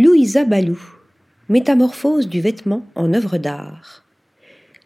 Louisa Balou, métamorphose du vêtement en œuvre d'art.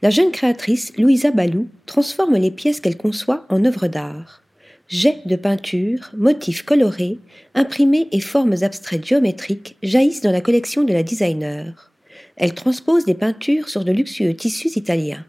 La jeune créatrice Louisa Balou transforme les pièces qu'elle conçoit en œuvres d'art. Jets de peinture, motifs colorés, imprimés et formes abstraites géométriques jaillissent dans la collection de la designer. Elle transpose des peintures sur de luxueux tissus italiens.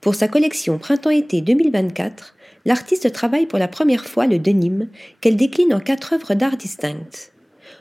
Pour sa collection Printemps-été 2024, l'artiste travaille pour la première fois le denim qu'elle décline en quatre œuvres d'art distinctes.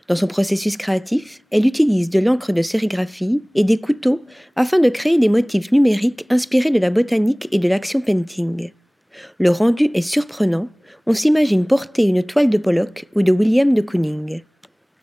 Dans son processus créatif, elle utilise de l'encre de sérigraphie et des couteaux afin de créer des motifs numériques inspirés de la botanique et de l'action painting. Le rendu est surprenant, on s'imagine porter une toile de Pollock ou de William de Kooning.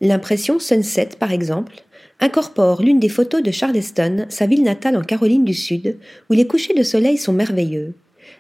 L'impression Sunset, par exemple, incorpore l'une des photos de Charleston, sa ville natale en Caroline du Sud, où les couchers de soleil sont merveilleux.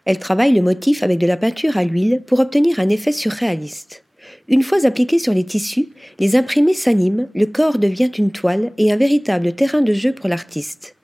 Elle travaille le motif avec de la peinture à l'huile pour obtenir un effet surréaliste. Une fois appliqués sur les tissus, les imprimés s'animent, le corps devient une toile et un véritable terrain de jeu pour l'artiste.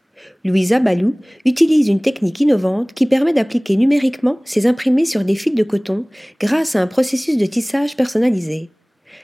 Louisa Balou utilise une technique innovante qui permet d'appliquer numériquement ces imprimés sur des fils de coton grâce à un processus de tissage personnalisé.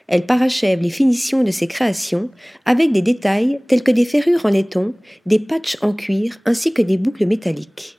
Elle parachève les finitions de ses créations avec des détails tels que des ferrures en laiton, des patchs en cuir ainsi que des boucles métalliques.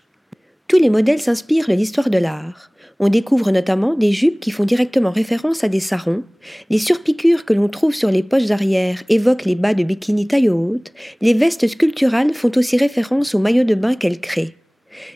Tous les modèles s'inspirent de l'histoire de l'art. On découvre notamment des jupes qui font directement référence à des sarons. Les surpiqûres que l'on trouve sur les poches arrière évoquent les bas de bikini taille haute. Les vestes sculpturales font aussi référence aux maillots de bain qu'elle crée.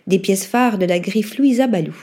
Des pièces phares de la griffe Louisa Balou.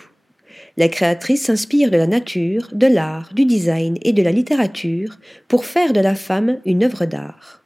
La créatrice s'inspire de la nature, de l'art, du design et de la littérature pour faire de la femme une œuvre d'art.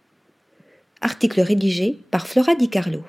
Article rédigé par Flora Di Carlo.